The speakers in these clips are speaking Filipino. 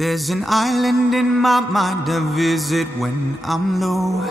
There's an island in my mind to visit when I'm low.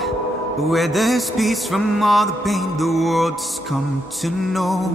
Where there's peace from all the pain the world's come to know.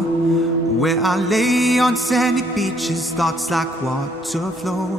Where I lay on sandy beaches, thoughts like water flow.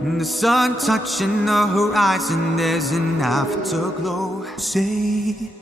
And the sun touching the horizon, there's an afterglow. Say,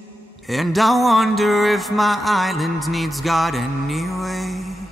and I wonder if my island needs God anyway.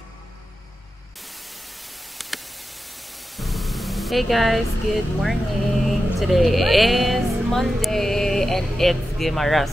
Hey guys, good morning. Today is Monday and it's Gimaras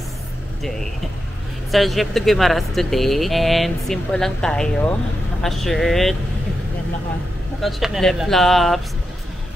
Day. It's our trip to Gimaras today and simple lang tayo. Naka-shirt, flip-flops.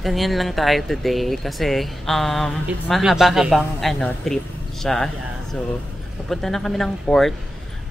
Ganyan lang tayo today kasi um, mahaba-habang ano, trip siya. Yeah. So, pupunta na kami ng port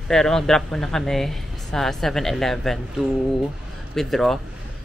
pero mag-drop muna kami sa 7-Eleven to withdraw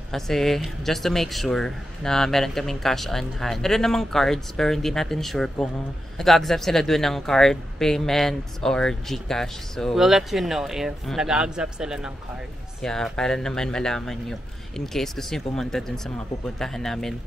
kasi just to make sure na meron kaming cash on hand. Meron namang cards pero hindi natin sure kung nag-accept sila doon ng card payments or GCash. So, We'll let you know if Mm-mm. nag-accept sila ng cards. yeah, para naman malaman nyo in case gusto nyo pumunta dun sa mga pupuntahan namin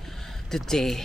today.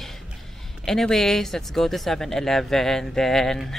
Anyways, let's go to 7-Eleven then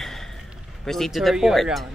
proceed We'll to the port. around.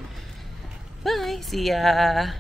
Bye! See ya!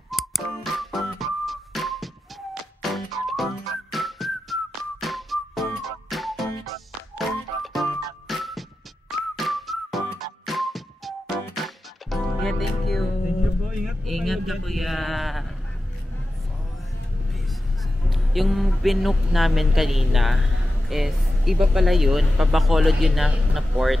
Binook namin kanina is iba pala yun. Pabacolod yun na, na port.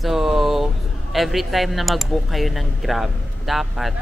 So, every time na mag-book kayo ng Grab, dapat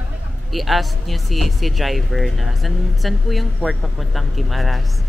i-ask nyo si, si driver na san, san po yung port papuntang Gimaras.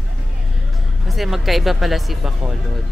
Kasi magkaiba pala si Bacolod.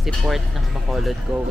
Si port ng Bacolod go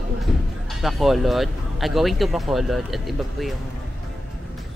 Bacolod, ah, going to Bacolod at iba po yung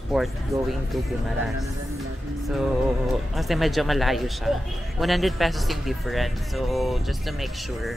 port going to Guimaras. So, kasi medyo malayo siya. 100 pesos yung difference. So, just to make sure.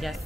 Yes.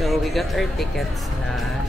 So, we got our tickets na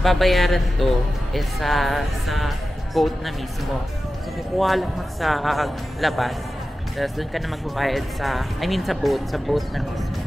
babayaran to is sa, sa boat na mismo. So, kukuha lang sa labas. Tapos doon ka na magbabayad sa, I mean sa boat, sa boat na mismo.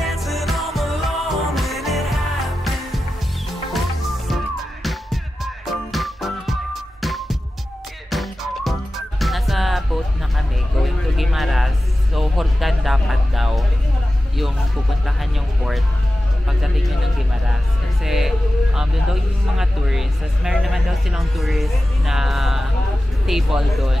Table doon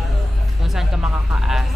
kung saan ka makaka-ask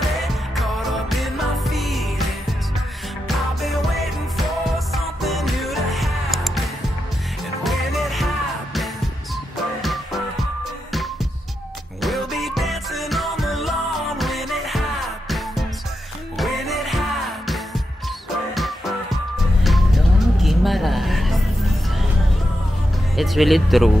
It's really true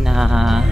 na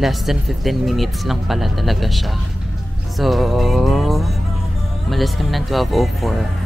less than 15 minutes lang pala talaga siya. So, umalis kami ng 12.04.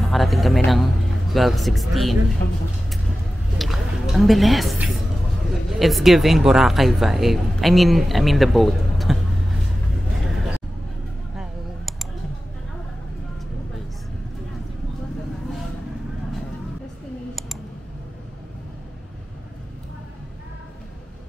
Nakarating kami ng 12.16. Ang bilis! It's giving Boracay vibe. I mean, I mean the boat.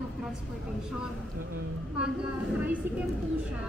of transportation. Pag uh, tricycle po siya,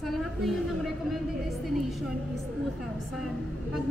sa lahat na yun ng recommended destination is 2,000. Pag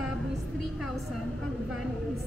multi-cab is 3,000. Pag van is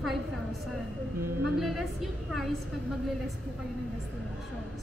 5,000. Maglalas yung price pag maglalas po kayo ng destinations.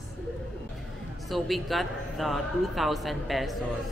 So, we got the 2,000 pesos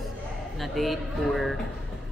na day tour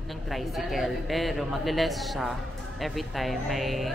ng tricycle. Pero magle-less siya every time may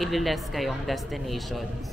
ililess kayong destinations.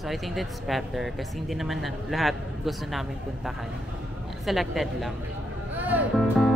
So I think that's better kasi hindi naman na, lahat gusto namin puntahan. Selected lang. fake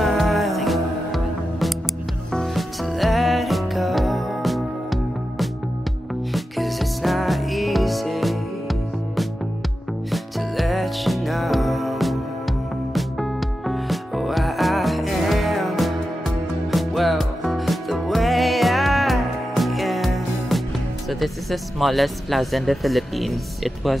this is the smallest plaza in the Philippines. It was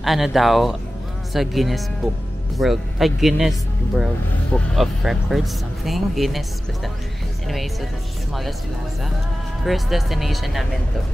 ano daw sa Guinness Book World a Guinness World Book of Records something Guinness basta. Anyway, so this is the smallest plaza. First destination namin to.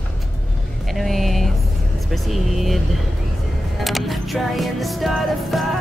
Anyways, let's proceed. I'm trying to start a fight.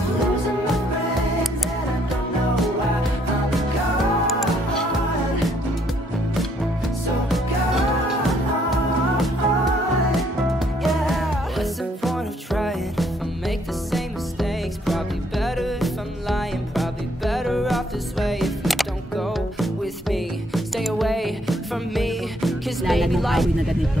Kami na ganito.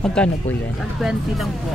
Magkano po yan? Ang 20 lang po.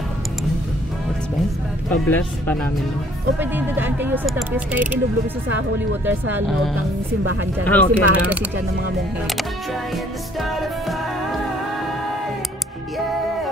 What's best? Pa-bless pa namin. O pwede dadaan kayo sa tapis kahit ilublob isa sa holy water sa loob Ah. ng simbahan dyan. Ah, okay simbahan na. kasi dyan ng mga monghe. trying to start a fight. Yeah.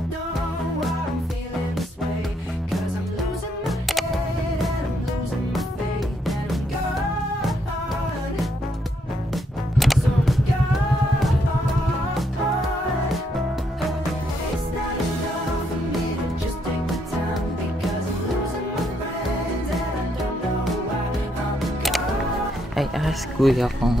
I asked kuya kung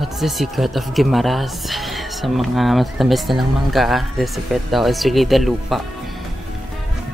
what's the secret of Gimaras sa mga matatamis na lang mangga. The secret daw is really the lupa.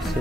So,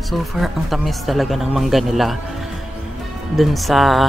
so far, ang tamis talaga ng mangga nila. Dun sa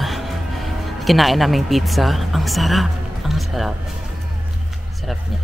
kinain naming pizza, ang sarap. Ang sarap. Sarap niya.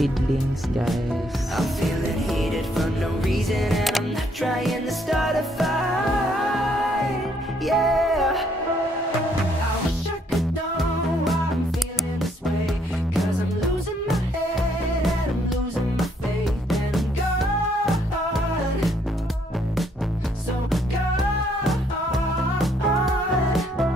Seedlings, guys. I'm feeling heated for no reason and I'm not trying to start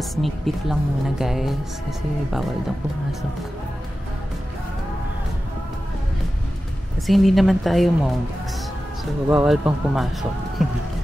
sneak peek lang muna guys kasi bawal daw pumasok. Kasi hindi naman tayo monks. So bawal pang pumasok.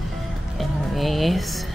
Anyways,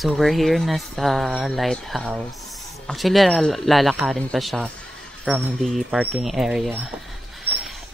So, we're here na sa lighthouse. Actually, lal- lalakarin pa siya from the parking area.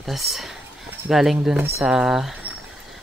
Tapos, galing dun sa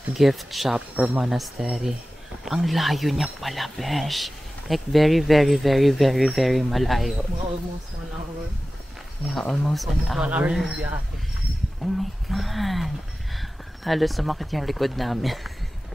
gift shop or monastery. Ang layo niya pala, besh. Like, very, very, very, very, very malayo. Almost one hour. Yeah, almost an One hour hour. yung biyahe. Oh my God. Halos sumakit yung likod namin.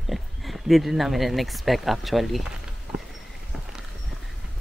Di din namin in-expect actually.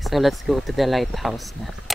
So let's go to the lighthouse na.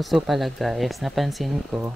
Also pala guys, napansin ko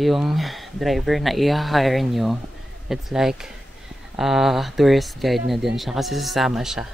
yung driver na i-hire nyo, it's like uh, tourist guide na din siya kasi sasama siya.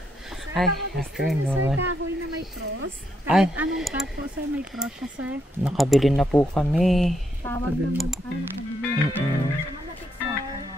Ay, Sir, afternoon. kahoy na may cross. Ay. Anong cut po, sir, may cross siya, sir. Nakabili na po kami. Tawag naman. Ay, nakabili. Sir.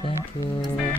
Thank you.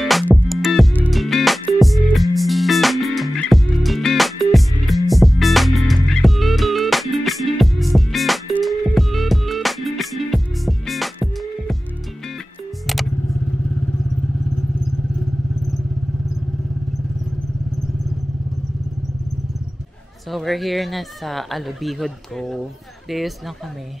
Na sa Alubihod Cove. Days lang kami.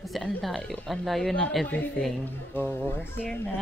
Kasi ang layo, ang layo ng everything. So, here na.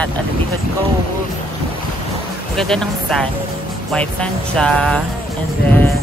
At Alubihod Cove. Ganda ng sand. White sand siya. And then,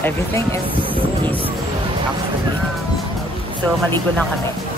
everything is peaceful actually. So, maligo lang kami.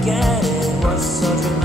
forgetting was such a